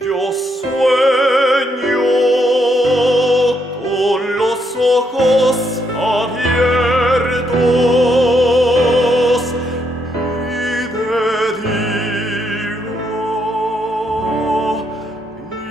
Yo sueño con los ojos abiertos y de día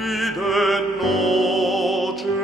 y de noche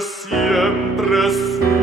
siempre sueño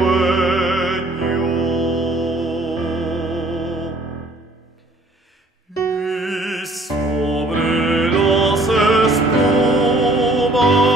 more.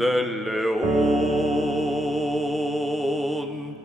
del leon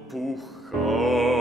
pujante.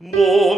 Mor